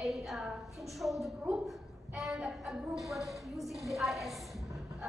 a uh, controlled group and a, a group with using the IS uh,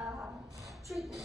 treatment.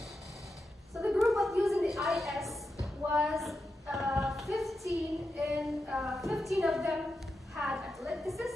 So the group with using the IS was uh, 15 in uh, 15 of them had atelectasis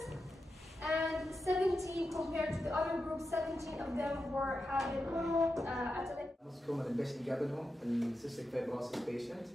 and 17 compared to the other group 17 of them were having uh, atelectasis. مسكهم البيشنت قابلهم السيستيك فايبروسيس بيشنت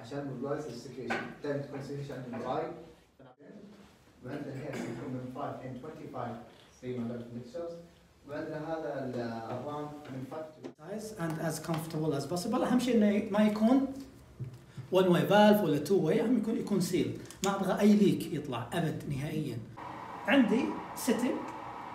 عشان موبلايز السكريشن تعمل كونسنتريشن عندهم دراي 25 زي ما قلت بيكسلز وعندنا هذا الرام من فاكتوري size and as comfortable as possible أهم شيء انه ما يكون 1 way valve ولا 2 way أهم يكون يكون seal ما أبغى أي leak يطلع أبد نهائيا. عندي setting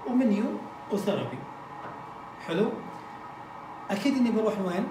و menu و therapy. حلو؟ أكيد إني بروح وين؟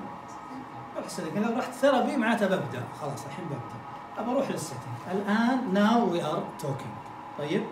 بروح setting لو رحت therapy معناته ببدأ. خلاص الحين ببدأ. ابى أروح لل setting الآن now we are talking طيب؟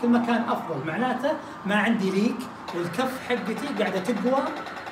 في مكان أفضل معناته ما عندي leak وال cough حقتي قاعدة تقوى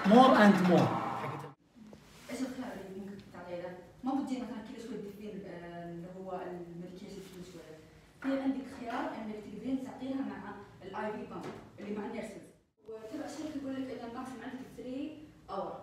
more and more؟ ما مثلا آه، اللي هو شوي. في عندك خيار إنك تقدرين تعطيها مع الاي اللي مع. وتبع الشركة لك ان الماكسيم عندك 3 اور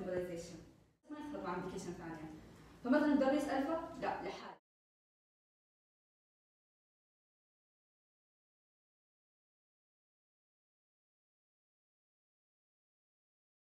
نيبلايزيشن. ما ثانية. فمثلا دوريس ألفا لا لحال